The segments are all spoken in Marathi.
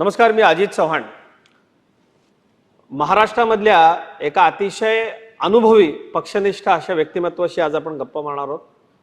नमस्कार मी अजित चव्हाण. महाराष्ट्रामधल्या एका अतिशय अनुभवी पक्षनिष्ठ अशा व्यक्तिमत्वाशी आज आपण गप्पा मारणार आहोत.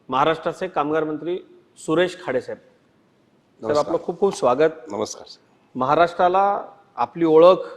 महाराष्ट्राचे कामगार मंत्री सुरेश खाडेसाहेब साहेब. नमस्कार. आपलं खूप खूप स्वागत. नमस्कार महाराष्ट्राला आपली ओळख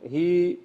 ही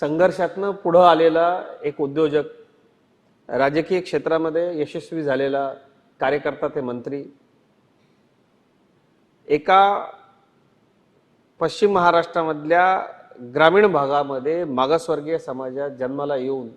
संघर्षातनं पुढं आलेला एक उद्योजक राजकीय क्षेत्रामध्ये यशस्वी झालेला कार्यकर्ता ते मंत्री. एका पश्चिम महाराष्ट्रामधल्या ग्रामीण भागामध्ये मागासवर्गीय समाजात जन्माला येऊन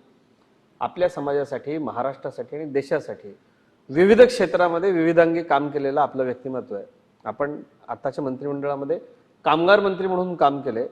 आपल्या समाजासाठी महाराष्ट्रासाठी आणि देशासाठी विविध क्षेत्रामध्ये विविधांगी काम केलेलं आपलं व्यक्तिमत्व आहे. आपण आताच्या मंत्रिमंडळामध्ये कामगार मंत्री म्हणून काम केले.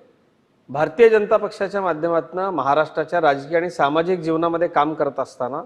भारतीय जनता पक्षाच्या माध्यमातून महाराष्ट्राच्या राजकीय आणि सामाजिक जीवनामध्ये काम करत असताना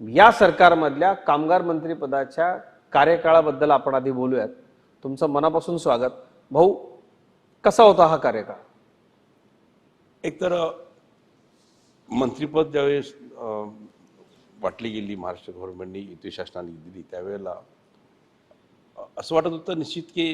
या सरकारमधल्या कामगार मंत्रीपदाच्या कार्यकाळाबद्दल आपण आधी बोलूयात. तुमचं मनापासून स्वागत. भाऊ कसा होता हा कार्यकाळ? एकतर अ, मंत्रीपद ज्यावेळेस वाटली गेली महाराष्ट्र गव्हर्नमेंटनी युती शासनाने दिली त्यावेळेला असं वाटत होतं निश्चित की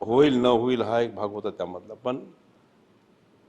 होईल न होईल हा एक भाग होता त्यामधला. पण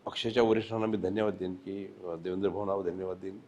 पक्षाच्या वरिष्ठांना मी धन्यवाद देईन की देवेंद्र भवनावर धन्यवाद देईन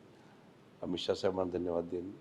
अमित शाह साहेबांना धन्यवाद देईन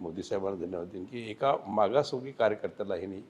मोदी साहेबांना धन्यवाद देईन की एका मागासोगी कार्यकर्त्याला ह्यांनी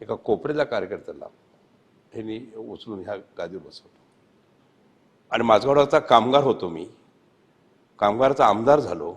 एका कोपऱ्याला कार्यकर्त्याला ह्यांनी उचलून ह्या गादीवर बसवतो आणि माझगावचा कामगार होतो मी. कामगारचा आमदार झालो.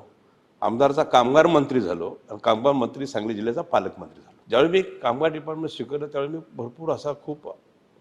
आमदारचा कामगार मंत्री झालो. आणि कामगार मंत्री सांगली जिल्ह्याचा पालकमंत्री झालो. ज्यावेळी मी कामगार डिपार्टमेंट शिकवलं त्यावेळी मी भरपूर असा खूप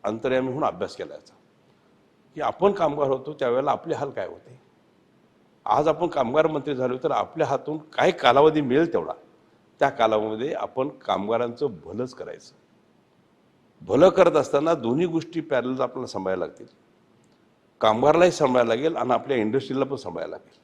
अंतर्यामी म्हणून अभ्यास केला याचा. की आपण कामगार होतो त्यावेळेला आपले हाल काय होते? आज आपण कामगार मंत्री झालो तर आपल्या हातून काय कालावधी मिळेल तेवढा? त्या कालावधीमध्ये आपण कामगारांचं भलंच करायचं. भलं करत असताना दोन्ही गोष्टी पॅरल आपल्याला सांभाळायला लागतील. कामगारलाही सांभाळायला लागेल आणि आपल्या इंडस्ट्रीला पण सांभाळायला लागेल.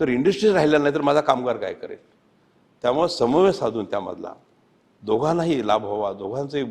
तर इंडस्ट्री राहिल्या नाही तर माझा कामगार काय करेल? त्यामुळं समन्वय साधून त्यामधला दोघांनाही लाभ व्हावा दोघांचंही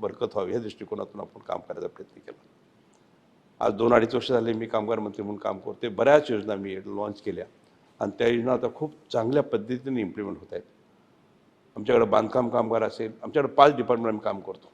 बरकत व्हावी या दृष्टिकोनातून आपण काम करायचा प्रयत्न केला. आज दोन अडीच वर्ष झाले मी कामगार मंत्री म्हणून काम करते बऱ्याच योजना मी लॉन्च केल्या आणि त्या योजना आता खूप चांगल्या पद्धतीने इम्प्लिमेंट होत आहेत. आमच्याकडे बांधकाम कामगार असेल आमच्याकडे पाच डिपार्टमेंट आम्ही काम करतो.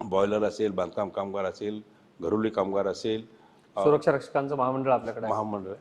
बॉयलर असेल बांधकाम कामगार असेल घरोली कामगार असेल सुरक्षा रक्षकांचं महामंडळ आपल्याकडे. महामंडळ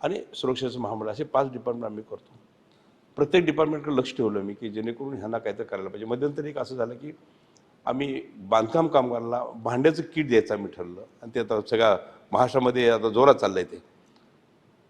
आणि सुरक्षेचं महामंडळ असे पाच डिपार्टमेंट आम्ही करतो. प्रत्येक डिपार्टमेंटकडे लक्ष ठेवलं मी की जेणेकरून ह्यांना काहीतरी करायला पाहिजे. मध्यंतरी एक असं झालं की आम्ही बांधकाम कामगाराला भांड्याचं किट द्यायचं आम्ही ठरलं. आणि ते आता सगळ्या महाराष्ट्रामध्ये आता जोरात चाललंय ते.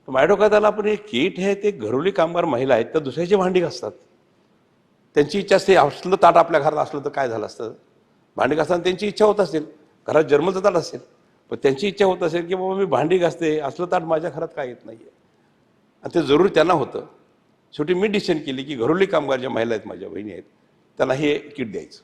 डोक्यात आलं आपण हे किट हे ते घरोली कामगार महिला आहेत तर दुसऱ्याची भांडी घासतात. त्यांची इच्छा असते असलं ताट आपल्या घरात असलं तर काय झालं असतं? भांडी घासताना त्यांची इच्छा होत असेल. घरात जन्मचं ताट असेल. पण त्यांची इच्छा होत असेल की बाबा मी भांडी घासते असलं ताट माझ्या घरात काय येत नाहीये. आणि ते जरूर त्यांना होतं. शेवटी मी डिसिजन केली की घरोली कामगार ज्या महिला आहेत माझ्या बहिणी आहेत त्याला हे किट द्यायचं.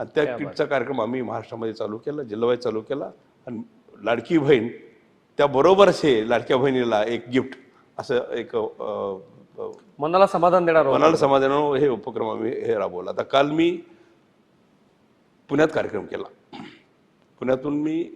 आणि त्या. किटचा कार्यक्रम आम्ही महाराष्ट्रामध्ये चालू केला जिल्हावाईज चालू केला. आणि लाडकी बहीण त्याबरोबरच हे लाडक्या बहिणीला एक गिफ्ट असं एक मनाला समाधान देणार. मनाला समाधान हे उपक्रम आम्ही हे राबवला. आता काल मी पुण्यात कार्यक्रम केला. पुण्यातून मी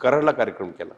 कराडला कार्यक्रम केला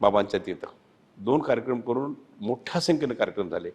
बाबांच्या तिथं. दोन कार्यक्रम करून मोठ्या संख्येने कार्यक्रम झाले.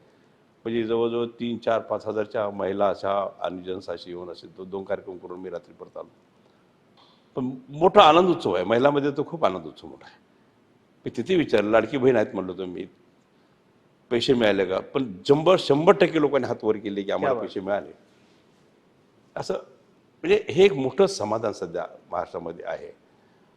म्हणजे जवळजवळ तीन चार पाच हजारच्या महिला अशा आणि जनसाशी येऊन असे तो दोन कार्यक्रम करून मी रात्री परत आलो. पण मोठा आनंद उत्सव आहे. महिलामध्ये तो खूप आनंद उत्सव मोठा आहे. मी तिथे विचारलं लाडकी बहीण आहेत? म्हणलो तो मी पैसे मिळाले का? पण शंभर शंभर टक्के लोकांनी हात वर केले की आम्हाला. पैसे मिळाले. असं म्हणजे हे एक मोठं समाधान सध्या महाराष्ट्रामध्ये आहे.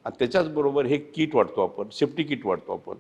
आणि त्याच्याचबरोबर हे किट वाटतो आपण सेफ्टी किट वाटतो आपण.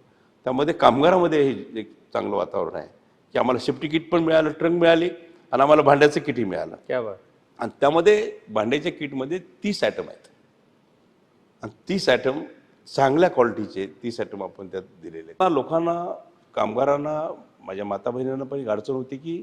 त्यामध्ये कामगारामध्ये हे एक चांगलं वातावरण आहे की आम्हाला सेफ्टी किट पण मिळालं ट्रंक मिळाली आणि आम्हाला भांड्याचं किटही मिळालं. आणि त्यामध्ये भांड्याच्या किटमध्ये तीस आयटम आहेत. आणि तीस आयटम चांगल्या क्वालिटीचे तीस आयटम आपण त्यात दिलेले आहेत. लोकांना कामगारांना माझ्या माता बहिणींना पण अडचण होती की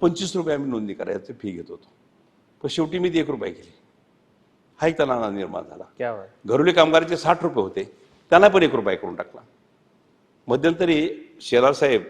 पंचवीस रुपये आम्ही नोंदणी करायची फी घेत होतो. पण शेवटी मी ती एक रुपये केली. हा एक त्यांना निर्माण झाला. घरोली कामगाराचे साठ रुपये होते. त्यांना पण एक रुपया करून टाकला. मध्यंतरी शेलार साहेब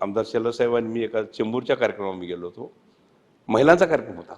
आमदार शेलार साहेब आणि मी एका चेंबूरच्या कार्यक्रमात मी गेलो होतो. महिलांचा कार्यक्रम होता.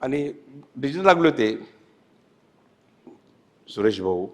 आणि डिजिटल लागले होते. सुरेश भाऊ.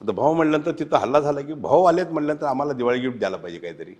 आता भाऊ म्हणल्यानंतर तिथं हल्ला झाला की भाऊ आलेत म्हणल्यानंतर आम्हाला दिवाळी गिफ्ट द्यायला पाहिजे काहीतरी.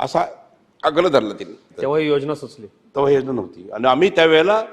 असा आग्रह धरला त्यांनी. तेव्हा ही योजना सुचली. तेव्हा योजना नव्हती. आणि आम्ही त्यावेळेला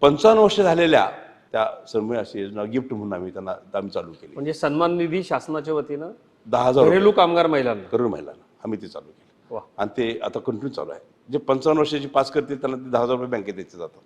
पंचावन्न वर्ष झालेल्या त्या सर्व अशी योजना गिफ्ट म्हणून आम्ही त्यांना आम्ही चालू केली. म्हणजे सन्मान निधी शासनाच्या वतीनं दहा हजार घरेलू कामगार महिलांना. करोड महिलांना. आम्ही ते चालू केलं. आणि ते आता कंटिन्यू चालू आहे. जे पंचावन्न वर्षाची पास करतील त्यांना ते दहा हजार रुपये बँकेत द्यायचे जातात.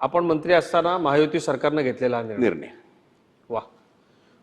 आपण मंत्री असताना महायुती सरकारनं घेतलेला निर्णय. वा.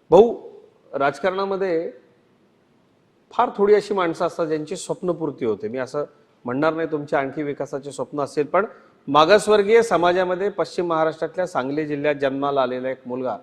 भाऊ राजकारणामध्ये फार थोडी अशी माणसं असतात ज्यांची स्वप्नपूर्ती होते. मी असं म्हणणार नाही तुमच्या आणखी विकासाचे स्वप्न असेल पण मागासवर्गीय समाजामध्ये पश्चिम महाराष्ट्रातल्या सांगली जिल्ह्यात जन्माला आलेला एक मुलगा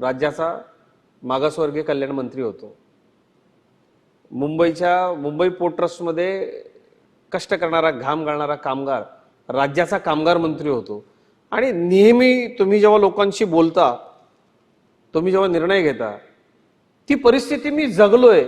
राज्याचा मागासवर्गीय कल्याण मंत्री होतो. मुंबईच्या मुंबई पोर्ट ट्रस्टमध्ये कष्ट करणारा घाम घालणारा कामगार राज्याचा कामगार मंत्री होतो. आणि नेहमी तुम्ही जेव्हा लोकांशी बोलता तुम्ही जेव्हा निर्णय घेता ती परिस्थिती मी जगलोय.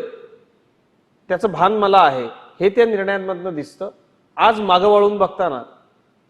त्याचं भान मला आहे. हे त्या निर्णयांमधनं दिसतं. आज मागं वळून बघताना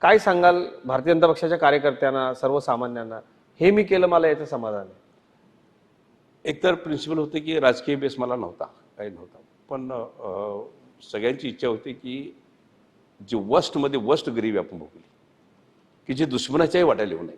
काय सांगाल भारतीय जनता पक्षाच्या कार्यकर्त्यांना सर्वसामान्यांना? हे मी केलं मला याचं समाधान आहे. एकतर प्रिन्सिपल होते की राजकीय बेस मला नव्हता काही नव्हता. पण सगळ्यांची इच्छा होती की जी वस्टमध्ये वस्ट गरिबी आपण भोगली की जे दुश्मनाच्याही वाटायला येऊ नये.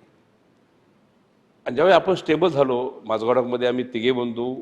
आणि ज्यावेळी आपण स्टेबल झालो माझगावडामध्ये आम्ही तिघे बंधू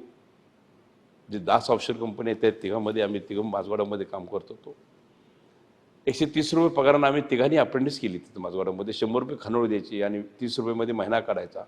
जे दास ऑफशोर कंपनी आहेत त्या तिघांमध्ये आम्ही तिघं माझगावमध्ये काम करत होतो एकशे तीस रुपये पगारानं आम्ही तिघांनी अप्रेंटिस केली तिथं माझगावमध्ये शंभर रुपये खानोळ द्यायची आणि तीस रुपयेमध्ये महिना काढायचा.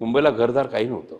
मुंबईला घरदार काही नव्हतं.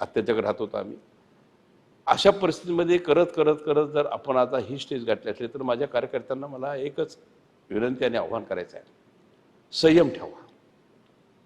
आत्याच्याकडे राहत होतो आम्ही. अशा परिस्थितीमध्ये करत करत करत जर आपण आता ही स्टेज गाठली असली तर माझ्या कार्यकर्त्यांना मला एकच विनंती आणि आव्हान करायचं आहे. संयम ठेवा.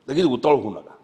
लगेच उताळ होऊ नका.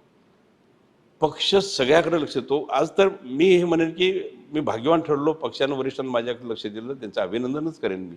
पक्ष सगळ्याकडे लक्ष देतो. आज तर मी हे म्हणेन की मी भाग्यवान ठरलो पक्षानं वरिष्ठांनी माझ्याकडे लक्ष दिलं त्यांचं अभिनंदनच करेन मी.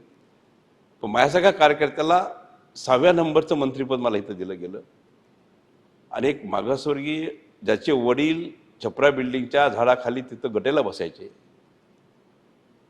पण माझ्या सगळ्या कार्यकर्त्याला सहाव्या नंबरचं मंत्रिपद मला इथं दिलं गेलं. आणि एक मागासवर्गीय ज्याचे वडील छपरा बिल्डिंगच्या झाडाखाली तिथं गटेला बसायचे.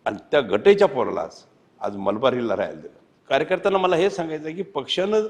आणि त्या गटेच्या पोरालाच आज मलबार हिलला राहायला दिलं. कार्यकर्त्यांना मला हे सांगायचं आहे की पक्षानं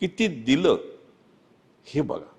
किती दिलं हे बघा.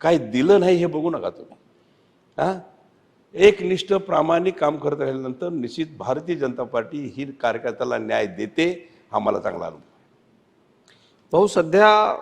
काय दिलं नाही हे बघू नका तुम्ही. हा? एकनिष्ठ प्रामाणिक काम करत राहिल्यानंतर निश्चित भारतीय जनता पार्टी ही कार्यकर्त्याला न्याय देते हा मला चांगला अनुभव भाऊ सध्या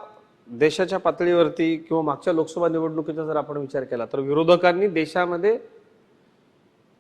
देशाच्या पातळीवरती किंवा मागच्या लोकसभा निवडणुकीचा जर आपण विचार केला तर विरोधकांनी देशामध्ये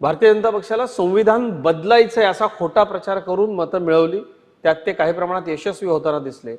भारतीय जनता पक्षाला संविधान बदलायचंय असा खोटा प्रचार करून मतं मिळवली त्यात ते काही प्रमाणात यशस्वी होताना दिसले.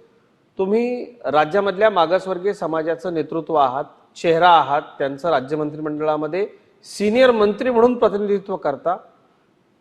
तुम्ही राज्यामधल्या मागासवर्गीय समाजाचं नेतृत्व आहात चेहरा आहात त्यांचं राज्य मंत्रिमंडळामध्ये सिनियर मंत्री म्हणून प्रतिनिधित्व करता.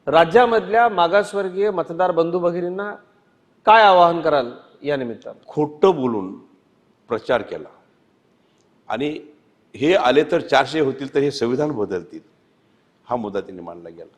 राज्यामधल्या मागासवर्गीय मतदार बंधू भगिनींना काय आवाहन कराल या निमित्तानं? खोटं बोलून प्रचार केला. आणि हे आले तर चारशे होतील तर हे संविधान बदलतील हा मुद्दा त्यांनी मांडला गेला.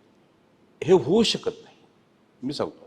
हे होऊ शकत नाही. मी सांगतो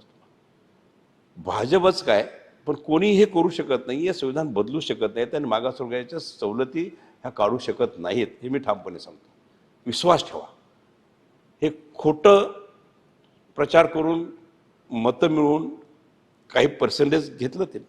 भाजपच काय पण कोणी हे करू शकत नाही हे संविधान बदलू शकत नाही आणि मागासवर्गाच्या सवलती ह्या काढू शकत नाहीत हे मी ठामपणे सांगतो. विश्वास ठेवा. हे खोटं प्रचार करून मतं मिळवून काही पर्सेंटेज घेतलं ते.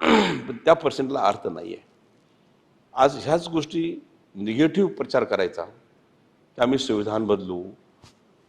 पण त्या पर्सेंटला अर्थ नाही आहे आज ह्याच गोष्टी निगेटिव्ह प्रचार करायचा. की आम्ही संविधान बदलू.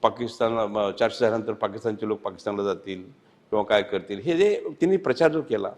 पाकिस्तान चारशे झाल्यानंतर पाकिस्तानचे लोक पाकिस्तानला जातील किंवा काय करतील. हे जे त्यांनी प्रचार जो केला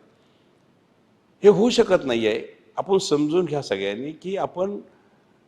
हे होऊ शकत नाही आहे आपण समजून घ्या सगळ्यांनी की आपण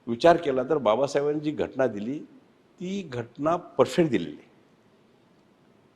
विचार केला तर बाबासाहेबांनी जी घटना दिली ती घटना परफेक्ट दिलेली.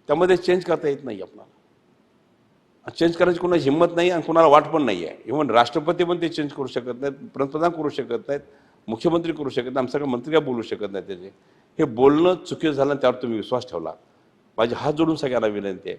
त्यामध्ये चेंज करता येत नाही आपल्याला. चेंज करायची कोणाची हिंमत नाही आणि कोणाला वाट पण नाही आहे. इव्हन राष्ट्रपती पण ते चेंज करू शकत नाहीत पंतप्रधान करू शकत नाहीत मुख्यमंत्री करू शकत नाही आमच्याकडे मंत्री काय बोलू शकत नाही त्याचे. हे बोलणं चुकीचं झालं आणि त्यावर तुम्ही विश्वास ठेवला. माझे हात जोडून सगळ्यांना विनंती आहे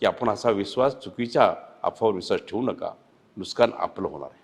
की आपण असा विश्वास चुकीच्या अफवावर विश्वास ठेवू नका. नुकसान आपलं होणार आहे.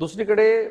दुसरीकडे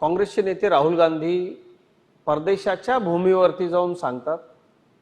काँग्रेसचे नेते राहुल गांधी परदेशाच्या भूमीवरती जाऊन सांगतात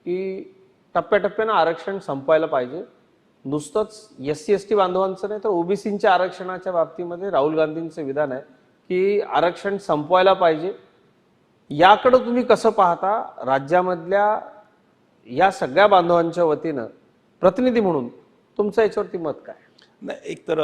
की टप्प्याटप्प्यानं आरक्षण संपवायला पाहिजे. नुसतंच एस सी एस टी बांधवांचं नाही तर ओबीसींच्या आरक्षणाच्या बाबतीमध्ये राहुल गांधींचं विधान आहे की आरक्षण संपवायला पाहिजे. याकडं तुम्ही कसं पाहता? राज्यामधल्या या सगळ्या बांधवांच्या वतीनं प्रतिनिधी म्हणून तुमचं याच्यावरती मत काय? नाही एक तर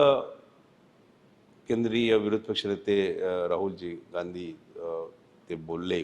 केंद्रीय विरोध पक्षनेते राहुलजी गांधी ते बोलले.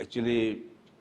ॲक्च्युली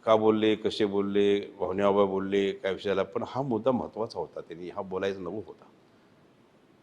का बोलले कसे बोलले भावनेबाबा बोलले काय विषयाला पण हा मुद्दा महत्त्वाचा होता त्यांनी हा बोलायचा नको होता.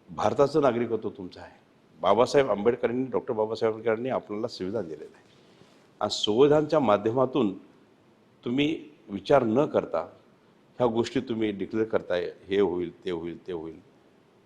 भारताचं नागरिकत्व तुमचं आहे. बाबासाहेब आंबेडकरांनी डॉक्टर बाबासाहेब आंबेडकरांनी आपल्याला संविधान दिलेलं आहे. आणि संविधानच्या माध्यमातून तुम्ही विचार न करता ह्या गोष्टी तुम्ही डिक्लेअर करताय हे होईल ते होईल ते होईल.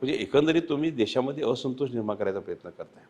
म्हणजे एकंदरीत तुम्ही देशामध्ये असंतोष निर्माण करायचा प्रयत्न करताय.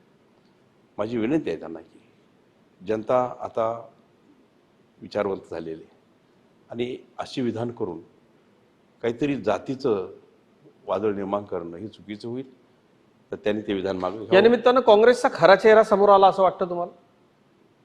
माझी विनंती आहे त्यांना की जनता आता विचारवंत झालेली आहे. आणि अशी विधान करून काहीतरी जातीचं वादळ निर्माण करणं हे चुकीचं होईल. तर त्यांनी ते विधान मागे या. निमित्तानं काँग्रेसचा खरा चेहरा समोर आला असं वाटतं तुम्हाला?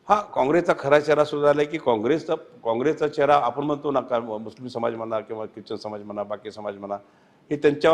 हा काँग्रेसचा खरा चेहरा सुरू झाला की काँग्रेसचा काँग्रेसचा चेहरा आपण म्हणतो ना का मुस्लिम समाज म्हणा किंवा ख्रिश्चन समाज म्हणा बाकी समाज म्हणा हे त्यांच्या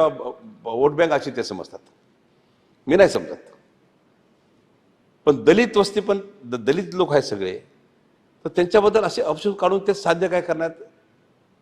वोट बँक अशी ते समजतात. मी नाही समजत. पण दलित वस्ती पण द- दलित लोक आहेत सगळे. तर त्यांच्याबद्दल असे अपशोध काढून ते साध्य काय करण्यात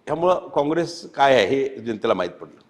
ह्यामुळं काँग्रेस काय आहे हे जनतेला माहीत पडलं.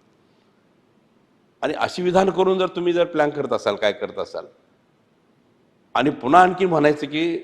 आणि अशी विधान करून जर तुम्ही जर प्लॅन करत असाल काय करत असाल. आणि पुन्हा आणखी म्हणायचं की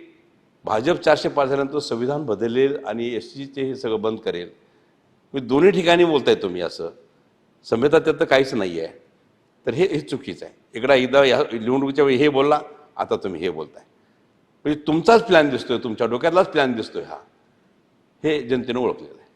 भाजप चारशे पाच झाल्यानंतर संविधान बदलेल आणि एस सीचे हे सगळं बंद करेल. मी दोन्ही ठिकाणी बोलताय तुम्ही असं. संहिता त्यात तर काहीच नाही आहे तर हे हे चुकीचं आहे. इकडं एकदा या निवडणुकीच्या वेळी हे बोलला आता तुम्ही हे बोलताय. म्हणजे तुमचाच प्लॅन दिसतोय तुमच्या डोक्यातलाच प्लॅन दिसतोय हा. हे जनतेनं ओळखलेलं आहे.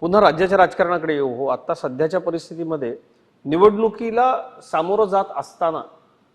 पुन्हा राज्याच्या राजकारणाकडे येऊ. हो आता सध्याच्या परिस्थितीमध्ये निवडणुकीला सामोरं जात असताना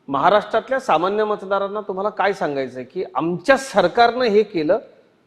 महाराष्ट्रातल्या सामान्य मतदारांना तुम्हाला काय सांगायचं आहे की आमच्या सरकारनं हे केलं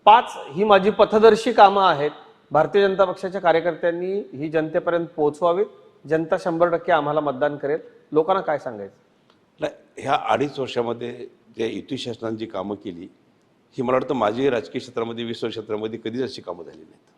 पाच ही माझी पथदर्शी कामं आहेत. भारतीय जनता पक्षाच्या कार्यकर्त्यांनी ही जनतेपर्यंत पोहोचवावीत. जनता शंभर टक्के आम्हाला मतदान करेल. लोकांना काय सांगायचं? नाही ह्या अडीच वर्षामध्ये जे युती शासनाने जी कामं केली ही मला वाटतं माझी राजकीय क्षेत्रामध्ये वीस क्षेत्रामध्ये कधीच अशी कामं झाली नाहीत.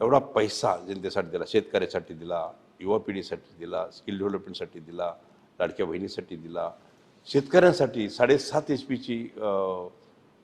एवढा पैसा जनतेसाठी दिला शेतकऱ्यासाठी दिला युवा पिढीसाठी दिला स्किल डेव्हलपमेंटसाठी दिला लाडक्या बहिणीसाठी दिला. शेतकऱ्यांसाठी साडेसात एच पीची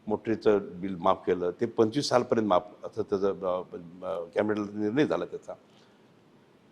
मोटरीचं बिल माफ केलं ते पंचवीस सालपर्यंत माफ असं त्याचं कॅबिनेटला निर्णय झाला त्याचा.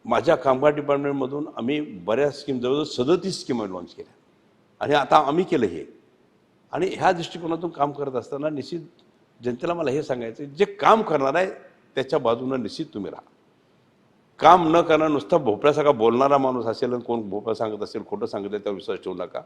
माझ्या कामगार डिपार्टमेंटमधून आम्ही बऱ्याच स्कीम जवळजवळ सदतीस स्कीम लॉन्च केल्या. आणि आता आम्ही केलं हे. आणि ह्या दृष्टिकोनातून काम करत असताना निश्चित जनतेला मला हे सांगायचं जे काम करणार आहे त्याच्या बाजूनं निश्चित तुम्ही राहा. काम न करणार नुसता भोपळ्यासारखा बोलणारा माणूस असेल आणि कोण भोपळा सांगत असेल खोटं सांगितलं त्यावर विश्वास ठेवू नका.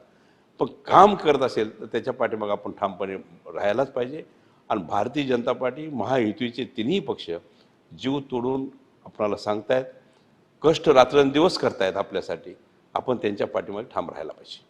पण काम करत असेल तर त्याच्या पाठीमागे आपण ठामपणे राहायलाच पाहिजे. आणि भारतीय जनता पार्टी महायुतीचे तिन्ही पक्ष जीव तोडून आपणाला सांगतायत कष्ट रात्रंदिवस करतायत आपल्यासाठी. आपण त्यांच्या पाठीमागे ठाम राहायला पाहिजे.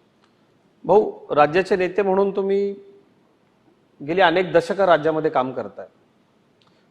भाऊ राज्याचे नेते म्हणून तुम्ही गेली अनेक दशकं राज्यामध्ये काम करताय.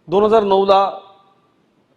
दोन हजार नऊला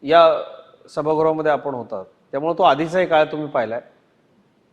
या सभागृहामध्ये आपण होतात. त्यामुळे तो आधीचाही काळ तुम्ही पाहिलाय.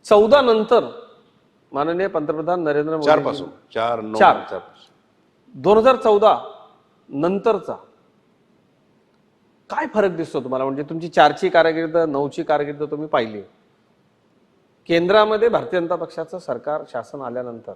चौदा नंतर माननीय पंतप्रधान नरेंद्र चार मोदी पासून चार नऊ चार. चारपासून. दोन हजार चौदा नंतरचा काय फरक दिसतो तुम्हाला? म्हणजे तुमची चारची कारकीर्द नऊची कारकीर्द तुम्ही पाहिली. केंद्रामध्ये भारतीय जनता पक्षाचं सरकार शासन आल्यानंतर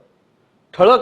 ठळक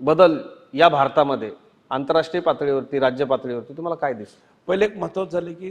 बदल या भारतामध्ये आंतरराष्ट्रीय पातळीवरती राज्य पातळीवरती तुम्हाला काय दिसतं? पहिले एक महत्वाचं झालं की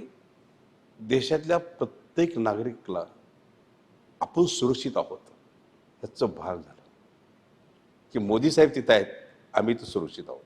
देशातल्या प्रत्येक नागरिकला आपण सुरक्षित आहोत. ह्याचं भाग झालं. की मोदी साहेब तिथं आहेत आम्ही तर सुरक्षित आहोत.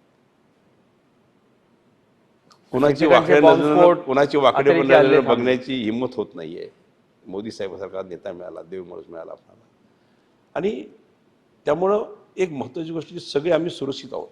कुणाची वाकडे कुणाची वाकडे. बघण्याची हिंमत होत नाहीये. मोदी साहेबासारखा नेता मिळाला देव माणूस मिळाला आपल्याला. आणि त्यामुळं एक महत्वाची गोष्ट की सगळे आम्ही सुरक्षित आहोत.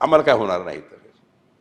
आम्हाला काय होणार नाही तर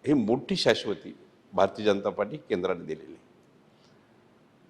ही मोठी शाश्वती भारतीय जनता पार्टी केंद्राने दिलेली आहे.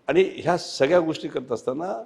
आणि ह्या सगळ्या गोष्टी करत असताना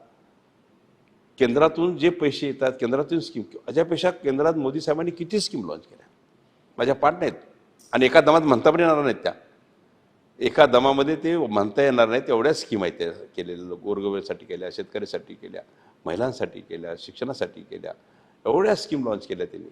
केंद्रातून जे पैसे येतात केंद्रातून स्कीम याच्यापेक्षा केंद्रात मोदी साहेबांनी किती स्कीम लॉन्च केल्या? माझ्या पाठ नाहीत. आणि एका दमात म्हणता पण येणार नाहीत त्या. एका दमामध्ये ते म्हणता येणार नाहीत एवढ्या स्कीम आहेत त्या केलेल्या गोरगरिबांसाठी केल्या शेतकऱ्यासाठी केल्या महिलांसाठी केल्या शिक्षणासाठी केल्या एवढ्या स्कीम लॉन्च केल्या त्यांनी.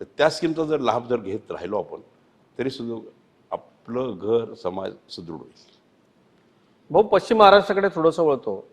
तर त्या स्कीमचा जर लाभ जर घेत राहिलो आपण तरी सुद्धा आपलं घर समाज सुदृढ होईल. भाऊ पश्चिम महाराष्ट्राकडे थोडंसं वळतो.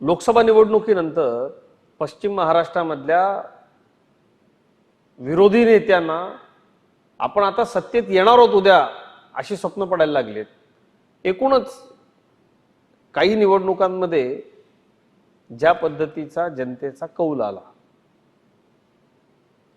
लोकसभा निवडणुकीनंतर पश्चिम महाराष्ट्रामधल्या विरोधी नेत्यांना आपण आता सत्तेत येणार आहोत उद्या अशी स्वप्न पडायला लागलीत. एकूणच काही निवडणुकांमध्ये ज्या पद्धतीचा जनतेचा कौल आला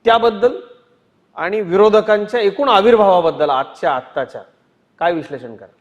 त्याबद्दल आणि विरोधकांच्या एकूण आविर्भावाबद्दल आजच्या आत्ताच्या काय विश्लेषण करा?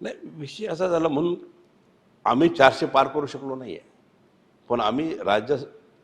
नाही विषय असा झाला म्हणून आम्ही चारशे पार करू शकलो नाही आहे पण आम्ही राज्य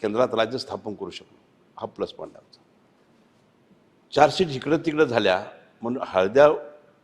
केंद्रात राज्य स्थापन करू शकलो. हा प्लस पॉईंट आमचा. चारशे जिकडं इकडं तिकडं झाल्या म्हणून हळद्या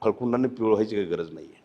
हळकुंडाने व्हायची काही गरज नाही आहे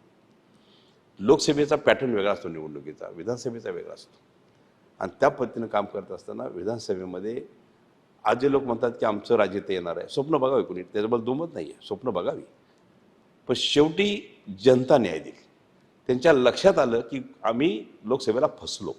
लोकसभेचा पॅटर्न वेगळा असतो निवडणुकीचा विधानसभेचा वेगळा असतो. आणि त्या पद्धतीनं काम करत असताना विधानसभेमध्ये आज जे लोक म्हणतात की आमचं राज्य ते येणार आहे स्वप्न बघावे कोणी? त्याच्याबद्दल दुमत नाही आहे स्वप्न बघावी. पण शेवटी जनता न्याय देईल. त्यांच्या लक्षात आलं की आम्ही लोकसभेला फसलो.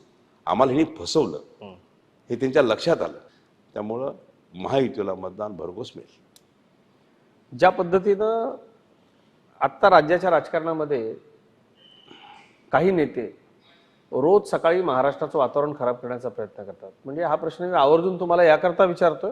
आम्हाला ह्यांनी फसवलं. हे. त्यांच्या लक्षात आलं. त्यामुळं महायुतीला मतदान भरघोस मिळेल. ज्या पद्धतीनं आत्ता राज्याच्या राजकारणामध्ये काही नेते रोज सकाळी महाराष्ट्राचं वातावरण खराब करण्याचा प्रयत्न करतात. म्हणजे हा प्रश्न मी आवर्जून तुम्हाला याकरता विचारतोय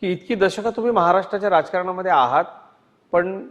की इतकी दशकं तुम्ही महाराष्ट्राच्या राजकारणामध्ये आहात पण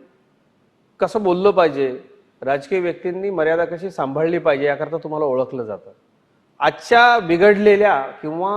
कसं बोललं पाहिजे? राजकीय व्यक्तींनी मर्यादा कशी सांभाळली पाहिजे याकरता तुम्हाला ओळखलं जातं. आजच्या बिघडलेल्या किंवा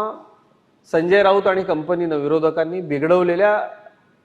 संजय राऊत आणि कंपनीनं विरोधकांनी बिघडवलेल्या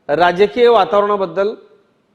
राजकीय वातावरणाबद्दल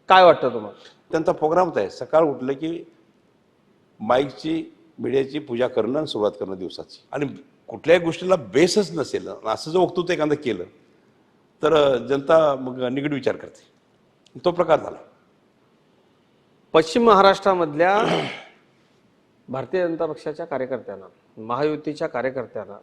काय वाटतं तुम्हाला? त्यांचा प्रोग्रामच आहे. सकाळ उठलं की माईकची मीडियाची पूजा करणं आणि सुरुवात करणं दिवसाची. आणि कुठल्याही गोष्टीला बेसच नसेल असं जर वक्तृत्व एखादं केलं तर जनता मग निगड विचार करते. तो प्रकार झाला. पश्चिम महाराष्ट्रामधल्या भारतीय जनता पक्षाच्या कार्यकर्त्यांना महायुतीच्या कार्यकर्त्यांना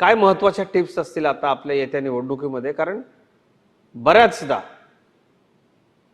काय महत्त्वाच्या टिप्स असतील आता आपल्या येत्या निवडणुकीमध्ये? कारण बऱ्याचदा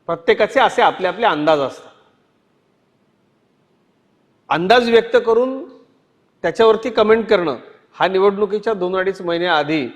प्रत्येकाचे असे आपले आपले अंदाज असतात. अंदाज व्यक्त करून त्याच्यावरती कमेंट करणं हा निवडणुकीच्या दोन अडीच महिन्याआधी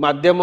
माध्यम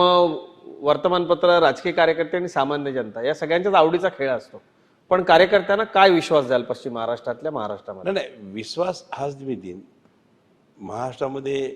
वर्तमानपत्र राजकीय कार्यकर्ते आणि सामान्य जनता या सगळ्यांच्याच आवडीचा खेळ असतो. पण कार्यकर्त्यांना काय विश्वास द्याल पश्चिम महाराष्ट्रातल्या महाराष्ट्रामध्ये? नाही नाही विश्वास हाच मी देईन. महाराष्ट्रामध्ये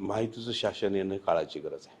माहितीचं शासन येणं काळाची गरज आहे.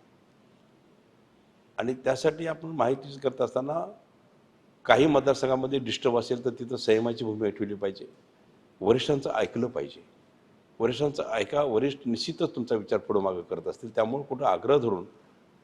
आणि त्यासाठी आपण माहितीच करत असताना काही मतदारसंघामध्ये डिस्टर्ब असेल तर तिथं संयमाची भूमिका ठेवली पाहिजे. वरिष्ठांचं ऐकलं पाहिजे. वरिष्ठांचं ऐका वरिष्ठ निश्चितच तुमचा विचार पुढं मागं करत असतील. त्यामुळे कुठं आग्रह धरून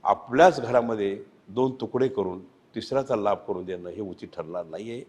आपल्याच घरामध्ये दोन तुकडे करून तिसऱ्याचा लाभ करून देणं हे उचित ठरणार नाही आहे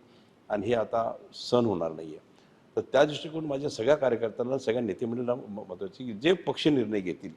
आणि हे आता सण होणार नाही आहे तर त्या दृष्टिकोन माझ्या सगळ्या कार्यकर्त्यांना सगळ्या नेतेमंडळीला महत्त्वाची की जे पक्ष निर्णय घेतील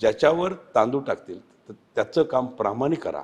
ज्याच्यावर तांदूळ टाकतील तर त्याचं काम प्रामाणिक करा.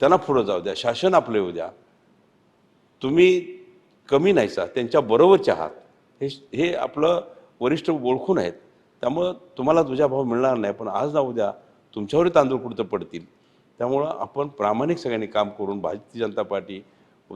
त्यांना पुढं जाऊ द्या शासन आपलं येऊ द्या. तुम्ही कमी नाहीसा त्यांच्या बरोबरचे आहात. हे हे आपलं वरिष्ठ ओळखून आहेत. त्यामुळं तुम्हाला तुझा भाव मिळणार नाही पण आज ना उद्या तुमच्यावरही तांदूळ कुठं पडतील? त्यामुळं आपण प्रामाणिक सगळ्यांनी काम करून भारतीय जनता पार्टी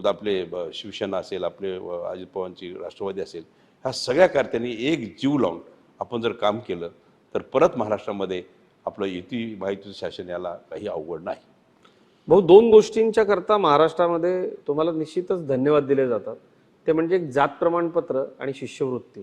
आपले ब- शिवसेना असेल आपले अजित पवारांची राष्ट्रवादी असेल ह्या सगळ्या कार्त्यांनी एक जीव लावून आपण जर काम केलं तर परत महाराष्ट्रामध्ये आपलं युती माहितीचं शासन याला काही अवघड नाही. भाऊ दोन गोष्टींच्या करता महाराष्ट्रामध्ये तुम्हाला निश्चितच धन्यवाद दिले जातात. ते म्हणजे एक जात प्रमाणपत्र आणि शिष्यवृत्ती.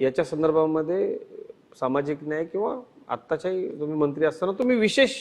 याच्या संदर्भामध्ये सामाजिक न्याय किंवा आत्ताच्याही तुम्ही मंत्री असताना तुम्ही विशेष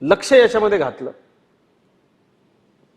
लक्ष याच्यामध्ये घातलं.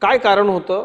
काय कारण होतं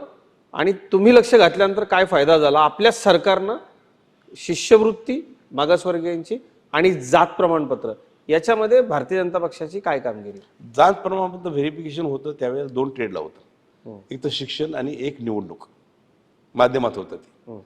आणि तुम्ही लक्ष घातल्यानंतर काय फायदा झाला? आपल्या सरकारनं शिष्यवृत्ती मागासवर्गीयांची आणि जात प्रमाणपत्र याच्यामध्ये भारतीय जनता पक्षाची काय कामगिरी? जात प्रमाणपत्र व्हेरिफिकेशन होतं त्यावेळेला दोन ट्रेडला हं. होतं एक तर शिक्षण आणि एक निवडणूक. माध्यमात होतं ते. हं.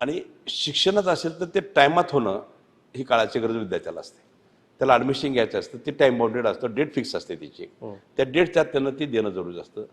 आणि शिक्षणात असेल तर ते टायमात होणं ही काळाची गरज विद्यार्थ्याला असते. त्याला ॲडमिशन घ्यायचं असतं ते टाईम बाउंडेड असतं डेट फिक्स असते त्याची त्या डेटच्या त्यांना ते देणं जरुरी असतं.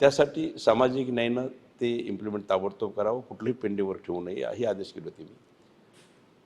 त्यासाठी सामाजिक न्यायानं ते इम्प्लिमेंट ताबडतोब करावं कुठलंही पेंडीवर ठेवू नये ही आदेश केले होते मी.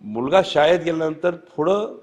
मुलगा शाळेत गेल्यानंतर पुढं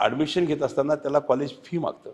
ॲडमिशन घेत असताना त्याला कॉलेज फी मागतं.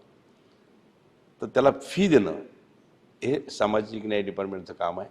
तर त्याला फी देणं हे सामाजिक न्याय डिपार्टमेंटचं काम आहे.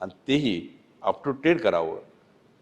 आणि तेही अप टू डेट करावं.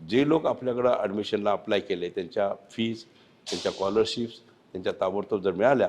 जे लोक आपल्याकडं ॲडमिशनला अप्लाय केले त्यांच्या फीज त्यांच्या स्कॉलरशिप्स त्यांच्या ताबडतोब जर मिळाल्या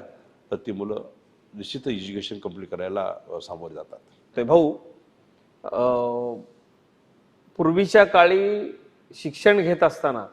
तर ती मुलं निश्चित एज्युकेशन कंप्लीट करायला सामोरे जातात. ते भाऊ पूर्वीच्या काळी शिक्षण घेत असताना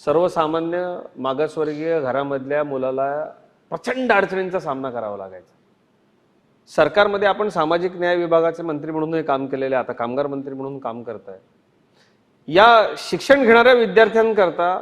सर्वसामान्य मागासवर्गीय घरामधल्या मुलाला प्रचंड अडचणींचा सामना करावा लागायचा. सरकारमध्ये आपण सामाजिक न्याय विभागाचे मंत्री म्हणून हे काम केलेले आता कामगार मंत्री म्हणून काम करत आहे या शिक्षण घेणाऱ्या विद्यार्थ्यांकरता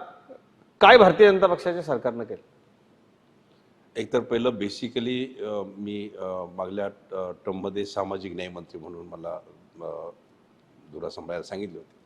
काय भारतीय जनता पक्षाच्या सरकारनं केलं? एकतर पहिलं बेसिकली मी मागल्या टर्ममध्ये सामाजिक न्याय मंत्री म्हणून मला धुरा सांभाळायला सांगितले होते.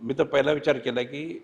मी तर पहिला विचार केला की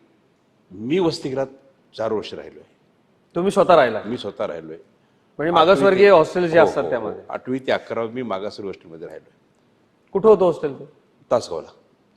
मी वसतिगृहात चार वर्ष राहिलो आहे तुम्ही स्वतः राहिला मी स्वतः राहिलो आहे म्हणजे मागासवर्गीय हॉस्टेल जे हो, असतात हो, त्यामध्ये. हो. आठवी ते अकरावी मी मागासवर्गीय हॉस्टेलमध्ये राहिलो आहे कुठं होतं हॉस्टेल ते? तासगावला.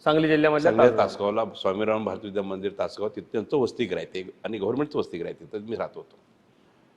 सांगली जिल्ह्यामधल्या चांगल्या तासगावला स्वामीराम भारती विद्या मंदिर तासगाव तिथे त्यांचं वसतिगृह आहे. ते आणि गव्हर्नमेंटचं वसतिगृह आहे. तिथं मी राहत होतो.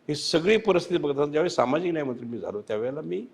ही सगळी परिस्थिती बघताना ज्यावेळी सामाजिक न्यायमंत्री मी झालो त्यावेळेला मी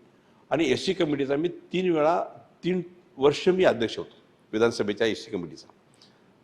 आणि एस सी कमिटीचा मी तीन वेळा तीन वर्ष मी अध्यक्ष होतो विधानसभेच्या एस सी कमिटीचा.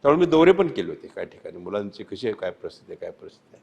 त्यामुळे मी दौरे पण केले होते काही ठिकाणी. मुलांची कशी आहे काय परिस्थिती आहे काय परिस्थिती आहे.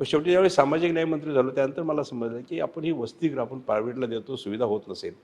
पण शेवटी ज्यावेळी सामाजिक न्यायमंत्री झालो त्यानंतर मला समजलं की आपण ही वसतिगृह आपण प्रायव्हेटला देतो सुविधा होत नसेल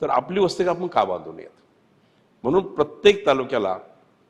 तर आपली वसतिगृह आपण का बांधू नयेत? म्हणून प्रत्येक तालुक्याला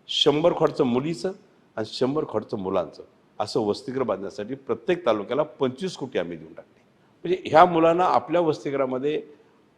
शंभर खोडचं मुलीचं आणि शंभर खोडचं मुलांचं असं वसतिगृह बांधण्यासाठी प्रत्येक तालुक्याला पंचवीस कोटी आम्ही देऊन टाकले. म्हणजे ह्या मुलांना आपल्या वसतिगृहामध्ये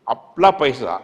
आपला पैसा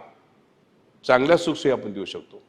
चांगल्या सुखसोयी आपण देऊ शकतो.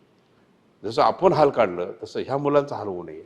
जसं आपण हाल काढलं तसं ह्या मुलांचा हाल होऊ नये.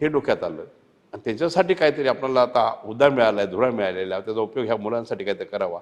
हे डोक्यात आलं. आणि त्याच्यासाठी काहीतरी आपल्याला आता उदा मिळाला आहे धुरा मिळालेला आहे त्याचा उपयोग ह्या मुलांसाठी काहीतरी करावा.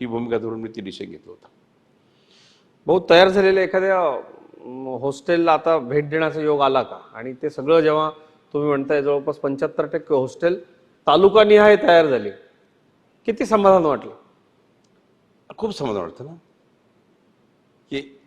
ही भूमिका धरून मी ती डिशन घेतलं होतं. भाऊ तयार झालेल्या एखाद्या हॉस्टेलला आता भेट देण्याचा योग आला का? आणि ते सगळं जेव्हा तुम्ही म्हणताय जवळपास पंच्याहत्तर टक्के हॉस्टेल तालुकानिहाय तयार झाली. किती समाधान वाटलं? खूप समाधान वाटतं ना? की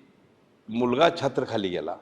मुलगा छात्र खाली गेला.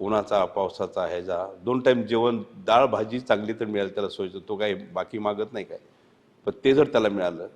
उन्हाचा पावसाचा ह्याचा दोन टाईम जेवण डाळ भाजी चांगली तर मिळाली त्याला सोयीचं तो काही बाकी मागत नाही काय? पण ते जर त्याला मिळालं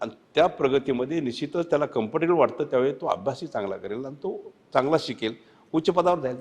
आणि त्या प्रगतीमध्ये निश्चितच त्याला कम्फर्टेबल वाटतं त्यावेळी तो अभ्यासही चांगला करेल आणि तो चांगला शिकेल. उच्च पदावर जाईल.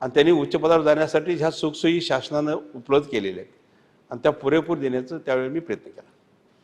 आणि त्यांनी उच्च पदावर जाण्यासाठी ह्या सुखसोयी शासनानं उपलब्ध केलेल्या आहेत. आणि त्या पुरेपूर देण्याचं त्यावेळी मी प्रयत्न केला.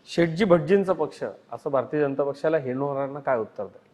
शेठजी भटजींचा पक्ष असं भारतीय जनता पक्षाला हेरणाऱ्यांना काय उत्तर द्याल?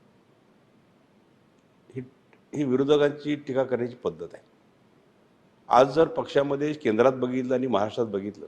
ही ही विरोधकांची टीका करण्याची पद्धत आहे. आज जर पक्षामध्ये केंद्रात बघितलं आणि महाराष्ट्रात बघितलं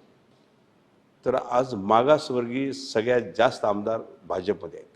तर आज मागासवर्गीय सगळ्यात जास्त आमदार भाजपमध्ये आहेत.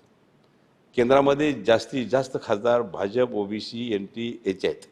केंद्रामध्ये जास्तीत जास्त खासदार भाजप ओबीसी एन टी याचे आहेत.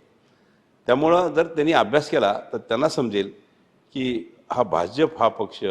त्यामुळं जर त्यांनी अभ्यास केला तर त्यांना समजेल की हा भाजप हा पक्ष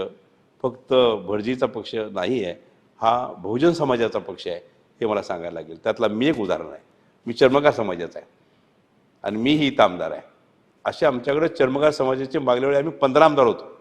फक्त भरजीचा पक्ष नाही आहे हा बहुजन समाजाचा पक्ष आहे हे मला सांगायला लागेल. त्यातला मी एक उदाहरण आहे. मी चर्मकार समाजाचा आहे आणि मीही इथं आमदार आहे. असे आमच्याकडे चर्मकार समाजाचे मागल्या वेळी आम्ही पंधरा आमदार होतो.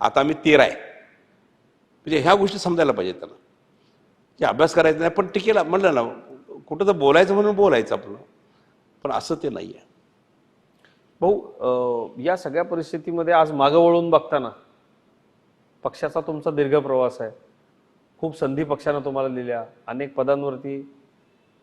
आता आम्ही तेरा आहे. म्हणजे ह्या गोष्टी समजायला पाहिजेत त्यांना. की अभ्यास करायचा नाही पण टिकेला म्हणलं ना कुठं तर बोलायचं म्हणून बोलायचं आपलं. पण असं ते नाही आहे भाऊ या सगळ्या परिस्थितीमध्ये आज मागं वळून बघताना पक्षाचा तुमचा दीर्घ प्रवास आहे. खूप संधी पक्षानं तुम्हाला दिल्या. अनेक पदांवरती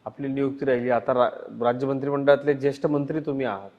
आपली नियुक्ती राहिली. आता रा राज्य मंत्रिमंडळातले ज्येष्ठ मंत्री तुम्ही आहात.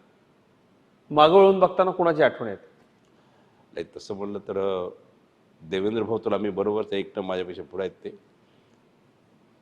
मागं वळून बघताना कुणाची आठवण येते? नाही तसं म्हणलं तर देवेंद्र भाऊ तुला मी बरोबरच एकटं माझ्यापेक्षा पुढे आहेत ते.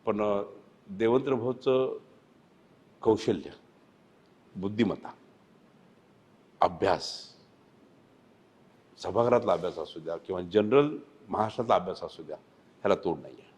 पण देवेंद्र भाऊचं कौशल्य बुद्धिमत्ता अभ्यास सभागृहातला अभ्यास असू द्या किंवा जनरल महाराष्ट्रातला अभ्यास असू द्या ह्याला तोड नाही आहे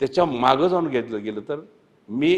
त्याच्या मागं जाऊन घेतलं गेलं तर मी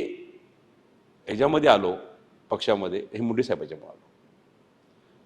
ह्याच्यामध्ये आलो पक्षामध्ये हे मुंडे साहेबाच्यामुळे आलो.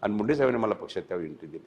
आणि मुंडे साहेबांनी मला पक्षात त्यावेळी एंट्री दिली.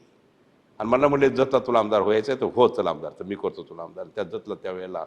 आणि मला म्हणले जतला तुला आमदार व्हायचं आहे तर हो चला आमदार तर मी करतो तुला आमदार. त्या जतला त्यावेळेला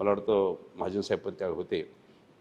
मला वाटतं महाजन साहेब पण त्यावेळी होते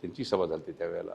त्यांची सभा झाली होती त्यावेळेला.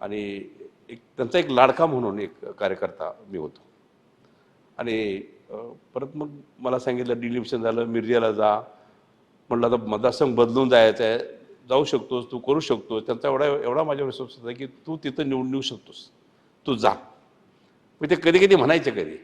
आणि एक त्यांचा एक लाडका म्हणून एक कार्यकर्ता मी होतो. आणि परत मग मला सांगितलं डिलिव्हशन झालं मिरजेला जा. म्हणलं आता मतदारसंघ बदलून जायचं आहे जाऊ शकतोस तू करू शकतोस. त्यांचा एवढा एवढा माझ्यावर विश्वास होता की तू तिथं निवडून येऊ शकतोस. तू जा. मग ते कधी कधी म्हणायचे कधी.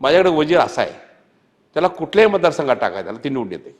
माझ्याकडे वजीर असा आहे. त्याला कुठल्याही मतदारसंघात टाकायचं त्याला ती निवडून येते.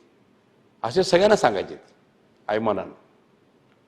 असे सगळ्यांना सांगायचे आयमानानं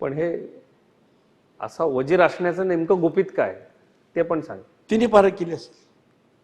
पण हे असा वजीर असण्याचं नेमकं गुपित काय? ते पण सांग. तिने पारख केली असेल.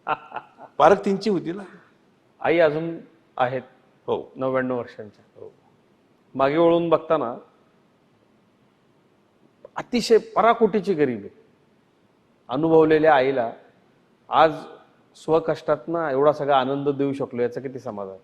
पारख तिची होती ना. आई अजून आहेत. हो. नव्याण्णव वर्षांच्या. हो. मागे वळून बघताना अतिशय पराकोटीची गरिबी अनुभवलेल्या आईला आज स्वकष्टातनं एवढा सगळा आनंद देऊ शकलो याचं किती समाधान?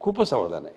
खूपच समाधान आहे.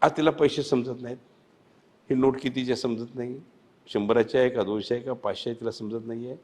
आज तिला पैसे समजत नाहीत. ही नोट कितीचे समजत नाही. शंभराचे आहे का दोनशे आहे का पाचशे आहे तिला समजत नाही आहे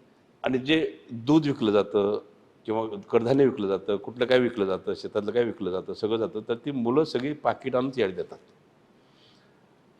आणि जे दूध विकलं जातं किंवा कडधान्य विकलं जातं कुठलं काय विकलं जातं शेतातलं काय विकलं जातं सगळं जातं तर ती मुलं सगळी पाकिट आणून याड देतात.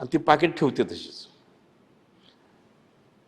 आणि ती पाकिट ठेवते तशीच.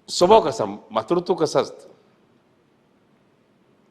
स्वभाव कसा मातृत्व कसा असतं?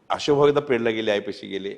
अशोक एकदा पेडला गेले आई पैसे गेले.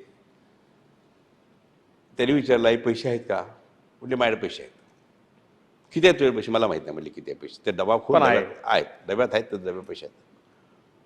त्यांनी विचारलं आई पैसे आहेत का? म्हणजे माझ्याकडे पैसे आहेत. किती आहेत तुझे पैसे? मला माहीत नाही. म्हणजे किती आहे पैसे? ते डबा खूप. आहेत. डब्यात आहेत तर डब्यात पैसे आहेत.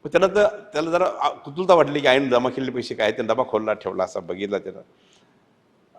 मग त्याला तर त्याला जरा कुतूहलता वाटली की आईने जमा केलेले पैसे काय? त्याने डबा खोलला ठेवला असा बघितला त्यानं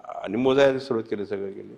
आणि मोजायला सुरुवात केली सगळं केली.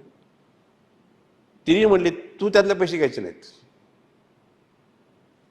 तिने म्हणली तू त्यातले पैसे घ्यायचे नाहीत.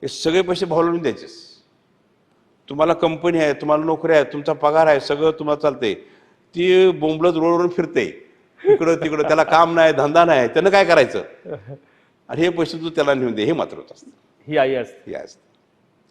हे सगळे पैसे भावलून द्यायचेस. तुम्हाला कंपनी आहे तुम्हाला नोकरी आहे तुमचा पगार आहे सगळं तुम्हाला चालतंय. ती बोंबलत रोडवरून फिरते. इकडं तिकडं त्याला काम नाही धंदा नाही त्यानं काय करायचं? आणि हे पैसे तू त्याला नेऊन दे हे मात्र होत असतं. ही आई असते. हे असतं.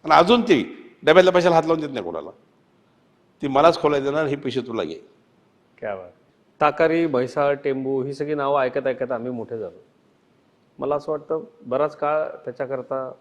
आणि अजून ती डब्यातल्या पैशाला हात लावून देत नाही कोणाला. ती मलाच खोलायला देणार हे पैसे तुला घे. क्या बात. ताकारी म्हैसाळ टेंबू ही सगळी नावं ऐकत ऐकत आम्ही मोठे झालो. मला असं वाटतं बराच काळ त्याच्याकरता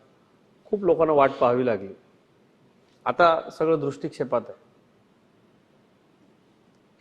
खूप लोकांना वाट पाहावी लागली. आता सगळं दृष्टिक्षेपात आहे.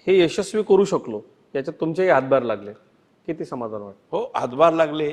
हे यशस्वी करू शकलो याच्यात तुमचेही हातभार लागले. किती समाधान वाटतं? हो हातभार लागले.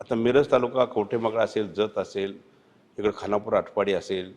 आता मिरज तालुका कवठेमगळ असेल जत असेल इकडं खानापूर आटपाडी असेल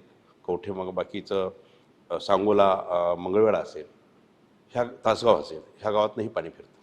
कवठेमग बाकीचं सांगोला मंगळवेळा असेल ह्या तासगाव असेल ह्या गावातनंही पाणी फिरतं.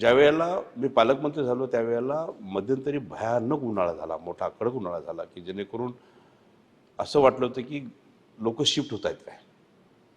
ज्या वेळेला मी पालकमंत्री झालो त्यावेळेला मध्यंतरी भयानक उन्हाळा झाला मोठा कडक उन्हाळा झाला की जेणेकरून असं वाटलं होतं की लोक शिफ्ट होत आहेत काय?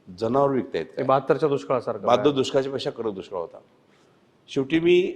जनावर विकत आहेत ते बहात्तरच्या दुष्काळासारखं बाध्य दुष्काळाच्या पेक्षा कडक दुष्काळ होता. शेवटी मी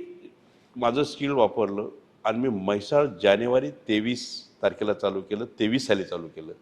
माझं स्किल वापरलं आणि मी म्हैसाळ जानेवारी तेवीस तारखेला चालू केलं तेवीस साली चालू केलं.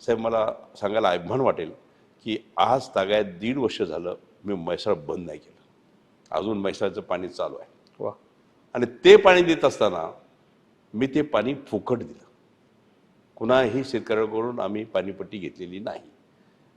साहेब मला सांगायला अभिमान वाटेल की आज तागायत दीड वर्ष झालं मी म्हैसाळ बंद नाही केलं. अजून म्हैसाळचं पाणी चालू आहे. वा. आणि ते पाणी देत असताना मी ते पाणी फुकट दिलं. कुणाही शेतकऱ्याकडून आम्ही पाणीपट्टी घेतलेली नाही.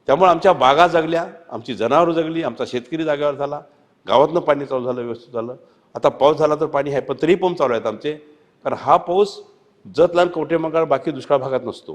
त्यामुळे आमच्या बागा जगल्या आमची जनावरं जगली आमचा शेतकरी जागेवर झाला. गावातनं पाणी चालू झालं व्यवस्थित झालं. आता पाऊस झाला तर पाणी आहे पण तरी पंप चालू आहेत आमचे. कारण हा पाऊस जत लहान कवठेमंगळ बाकी दुष्काळ भागात नसतो.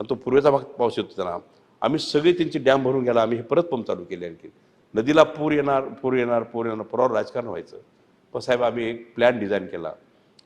आणि तो पूर्वेचा भाग पाऊस येतो त्यांना. आम्ही सगळे त्यांची डॅम भरून गेला आम्ही हे परत पंप चालू केले आणखी नदीला पूर येणार पूर येणार पूर येणार पुरावर राजकारण व्हायचं. पण साहेब आम्ही एक प्लॅन डिझाईन केला.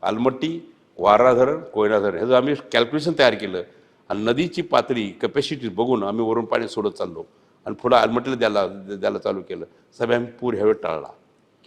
आलमट्टी वारणा धरण कोयना धरण ह्याचं आम्ही कॅल्क्युलेशन तयार केलं आणि नदीची पातळी कपॅसिटी बघून आम्ही वरून पाणी सोडत चाललो आणि पुढं आलमट्टीला द्यायला द्यायला चालू केलं. साहेब आम्ही पूर ह्यावेळी टाळला.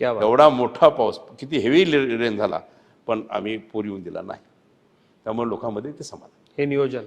एवढा मोठा पाऊस किती हेवी रेन झाला पण आम्ही पूर येऊन दिला नाही. त्यामुळे लोकांमध्ये ते समाधान हे नियोजन.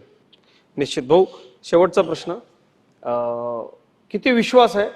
निश्चित. भाऊ शेवटचा प्रश्न. किती विश्वास आहे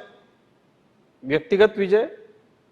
व्यक्तिगत विजय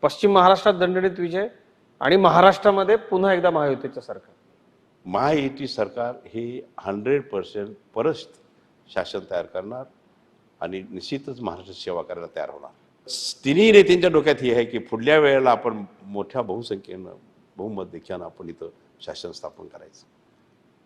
पश्चिम महाराष्ट्रात दणदणीत विजय आणि महाराष्ट्रामध्ये पुन्हा एकदा महायुतीचं सरकार. महायुती सरकार हे हंड्रेड पर्सेंट परस्त शासन तयार करणार आणि निश्चितच महाराष्ट्राची सेवा करायला तयार होणार. तिन्ही नेत्यांच्या डोक्यात हे आहे की पुढल्या वेळेला आपण मोठ्या बहुसंख्येनं बहुमत देखील आपण इथं शासन स्थापन करायचं.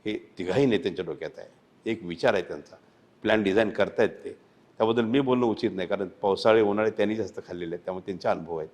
हे तिघाही नेत्यांच्या डोक्यात आहे. एक विचार आहे त्यांचा. प्लॅन डिझाईन करतायत ते. त्याबद्दल मी बोलणं उचित नाही कारण पावसाळे उन्हाळे त्यांनी जास्त खाल्लेले आहेत त्यामुळे त्यांचे अनुभव आहेत.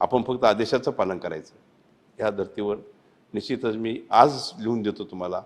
आपण फक्त आदेशाचं पालन करायचं. ह्या धर्तीवर निश्चितच मी आज लिहून देतो तुम्हाला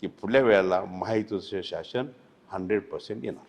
की पुढल्या वेळेला महायुतीचं शासन हंड्रेड पर्सेंट येणार.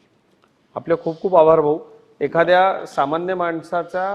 आपले खूप खूप आभार भाऊ. एखाद्या सामान्य माणसाच्या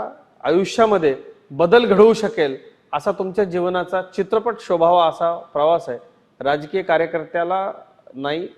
आयुष्यामध्ये बदल घडवू शकेल असा तुमच्या जीवनाचा चित्रपट शोभावा असा प्रवास आहे. राजकीय कार्यकर्त्याला नाही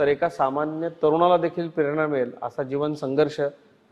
तर एका सामान्य तरुणाला देखील प्रेरणा मिळेल. असा जीवन संघर्ष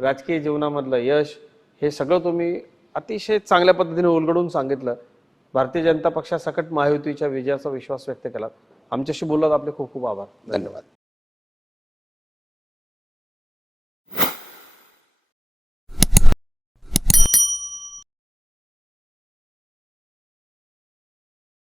राजकीय जीवनामधलं यश हे सगळं तुम्ही अतिशय चांगल्या पद्धतीने उलगडून सांगितलं. भारतीय जनता पक्षासकट महायुतीच्या विजयाचा विश्वास व्यक्त केला. आमच्याशी बोललात आपले खूप खूप आभार. धन्यवाद.